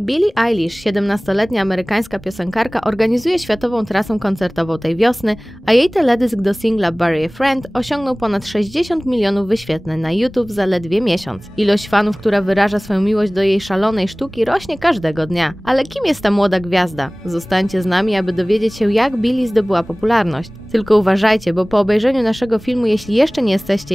Billie Eilish, 17-letnia amerykańska piosenkarka, organizuje światową trasę koncertową tej wiosny, a jej teledysk do singla Bury a Friend osiągnął ponad 60 milionów wyświetleń na YouTube zaledwie miesiąc. Ilość fanów, która wyraża swoją miłość do jej szalonej sztuki rośnie każdego dnia. Ale kim jest ta młoda gwiazda? Zostańcie z nami, aby dowiedzieć się jak Billie zdobyła popularność. Tylko uważajcie, bo po obejrzeniu naszego filmu, jeśli jeszcze nie jesteście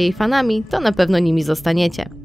jej fanami, to na pewno nimi zostaniecie.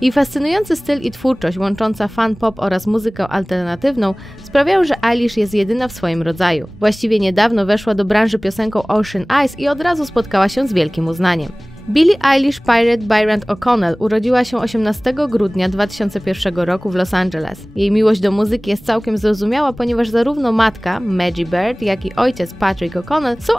Jej fascynujący styl i twórczość łącząca fan pop oraz muzykę alternatywną sprawiają, że Eilish jest jedyna w swoim rodzaju. Właściwie niedawno weszła do branży piosenką Ocean Eyes i od razu spotkała się z wielkim uznaniem. Billie Eilish Pirate Byron O'Connell urodziła się 18 grudnia 2001 roku w Los Angeles. Jej miłość do muzyki jest całkiem zrozumiała, ponieważ zarówno matka, Maggie Bird, jak i ojciec, Patrick O'Connell, są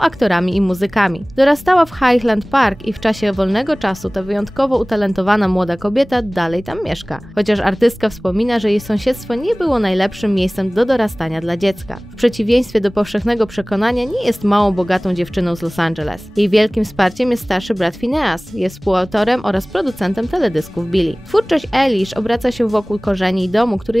aktorami i muzykami. Dorastała w Highland Park i w czasie wolnego czasu ta wyjątkowo utalentowana młoda kobieta dalej tam mieszka. Chociaż artystka wspomina, że jej sąsiedztwo nie było najlepszym miejscem do dorastania dla dziecka. W przeciwieństwie do powszechnego przekonania nie jest małą bogatą dziewczyną z Los Angeles. Jej wielkim wsparciem jest starszy brat Finney Phineas jest współautorem oraz producentem teledysków Billy. Twórczość Elish obraca się wokół korzeni domu, który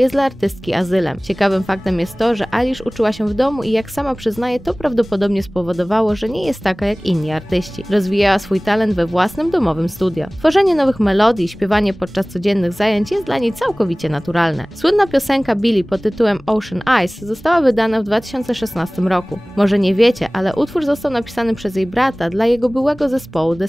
jest dla artystki azylem. Ciekawym faktem jest to, że Elish uczyła się w domu i jak sama przyznaje, to prawdopodobnie spowodowało, że nie jest taka jak inni artyści. Rozwijała swój talent we własnym domowym studio. Tworzenie nowych melodii i śpiewanie podczas codziennych zajęć jest dla niej całkowicie naturalne. Słynna piosenka Billy pod tytułem Ocean Eyes została wydana w 2016 roku. Może nie wiecie, ale utwór został napisany przez jej brata dla jego byłego zespołu The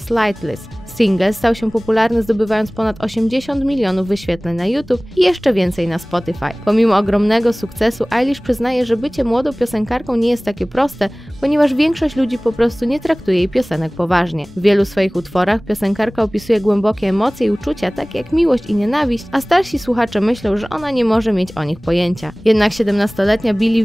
Slide Single stał się popularny zdobywając ponad 80 milionów wyświetleń na YouTube i jeszcze więcej na Spotify. Pomimo ogromnego sukcesu, Eilish przyznaje, że bycie młodą piosenkarką nie jest takie proste, ponieważ większość ludzi po prostu nie traktuje jej piosenek poważnie. W wielu swoich utworach piosenkarka opisuje głębokie emocje i uczucia, takie jak miłość i nienawiść, a starsi słuchacze myślą, że ona nie może mieć o nich pojęcia. Jednak 17-letnia Billy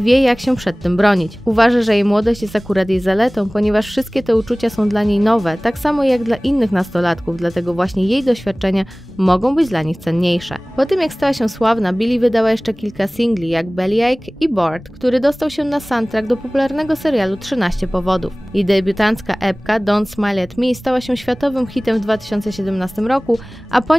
wie, jak się przed tym bronić. Uważa, że jej młodość jest akurat jej zaletą, ponieważ wszystkie te uczucia są dla niej nowe, tak samo jak dla innych nastolatków, dlatego właśnie jej doświadczenia mogą być dla nich cenniejsze. Po tym jak stała się sławna, Billy wydała jeszcze kilka singli jak Bellyache i Bored, który dostał się na soundtrack do popularnego serialu 13 powodów. Jej debiutancka epka Don't Smile at Me stała się światowym hitem w 2017 roku, a po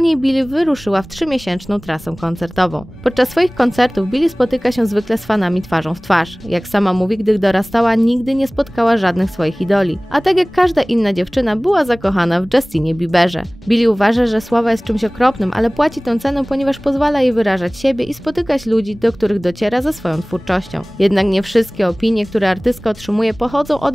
niej Billy wyruszyła w trzymiesięczną trasę koncertową. Podczas swoich koncertów Billy spotyka się zwykle z fanami twarzą w twarz. Jak sama mówi, gdy dorastała, nigdy nie spotkała żadnych swoich idoli, a tak jak każda inna dziewczyna była zakochana w Justinie Bieberze. Billy uważa, że sława jest czymś okropnym, ale płaci tę cenę, ponieważ pozwala jej wyrażać siebie i spotykać ludzi, do których dociera ze swoją twórczością. Jednak nie wszystkie opinie, które artystka otrzymuje, pochodzą od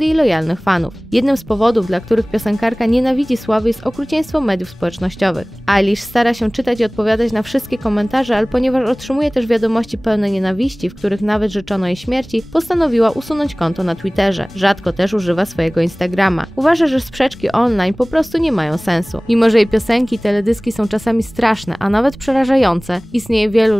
jej lojalnych fanów. Jednym z powodów, dla których piosenkarka nienawidzi sławy, jest okrucieństwo mediów społecznościowych. Eilish stara się czytać i odpowiadać na wszystkie komentarze, ale ponieważ otrzymuje też wiadomości pełne nienawiści, w których nawet życzono jej śmierci, postanowiła usunąć konto na Twitterze. Rzadko też używa swojego Instagrama. Uważa, że sprzeczki online po prostu nie mają sensu. Mimo, że jej piosenki teledyski są czasami straszne, a nawet przerażające, istnieje wielu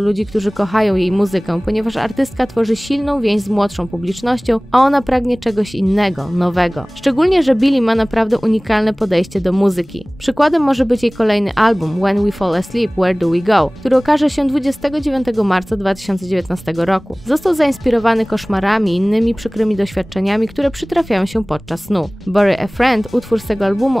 ludzi, którzy kochają jej muzykę, ponieważ artystka tworzy silną więź z młodszą publicznością, a ona pragnie czegoś innego, nowego. Szczególnie, że Billie ma naprawdę unikalne podejście do muzyki. Przykładem może być jej kolejny album When We Fall Asleep, Where Do We Go, który okaże się 29 marca 2019 roku. Został zainspirowany koszmarami i innymi przykrymi doświadczeniami, które przytrafiają się podczas snu. Bury a Friend, utwór z tego albumu,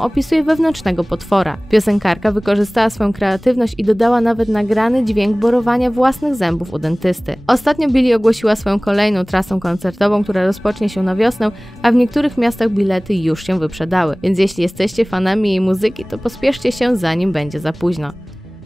opisuje wewnętrznego potwora. Piosenkarka wykorzystała swoją kreatywność i dodała nawet nagrany dźwięk borowania własnych zębów u dentysty. Ostatnio Billy ogłosiła swoją kolejną trasę koncertową, która rozpocznie się na wiosnę, a w niektórych miastach bilety już się wyprzedały. Więc jeśli jesteście fanami jej muzyki, to pospieszcie się zanim będzie za późno.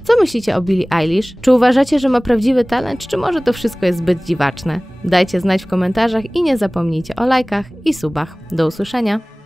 Co myślicie o Billie Eilish? Czy uważacie, że ma prawdziwy talent, czy może to wszystko jest zbyt dziwaczne? Dajcie znać w komentarzach i nie zapomnijcie o lajkach i subach. Do usłyszenia!